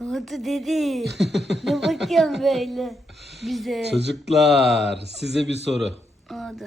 Ne oldu dedi? ne bakıyorsun böyle bize? Çocuklar size bir soru. Oldu.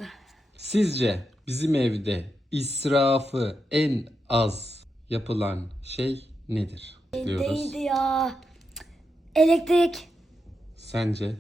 Sizce bizim evde israfı en az yapılan şey nedir? Diyoruz. Değildi ya. Elektrik. Sence?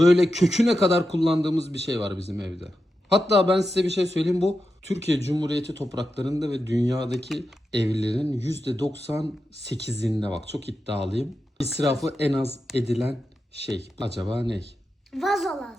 Böyle köküne kadar kullandığımız bir şey var bizim evde. Hatta ben size bir şey söyleyeyim bu Türkiye Cumhuriyeti topraklarında ve dünyadaki evlerin %98'inde bak çok iddialıyım. İsrafı en az edilen şey acaba ne? Vazolar.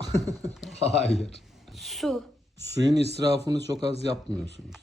Hayır. Su. Suyun israfını çok az yapmıyorsunuz.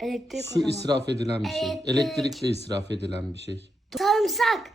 Elektrik o Su zaman. israf edilen bir şey. Elektrikle israf edilen bir şey. Sarımsak.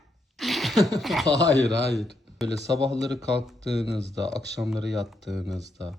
hayır hayır. Böyle sabahları kalktığınızda, akşamları yattığınızda.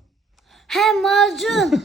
He macun.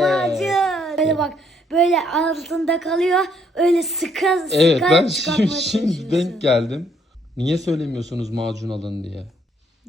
macun. Böyle bak böyle altında kalıyor. Öyle sıkar sıkar Evet ben şimdi, şimdi denk geldim. Niye söylemiyorsunuz macun alın diye?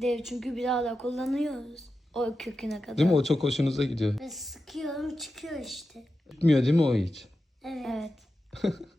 Dev çünkü bir daha da kullanıyoruz. O köküne kadar. Değil mi? O çok hoşunuza gidiyor. Sıkıyorum çıkıyor işte. Gitmiyor değil mi o hiç? Evet.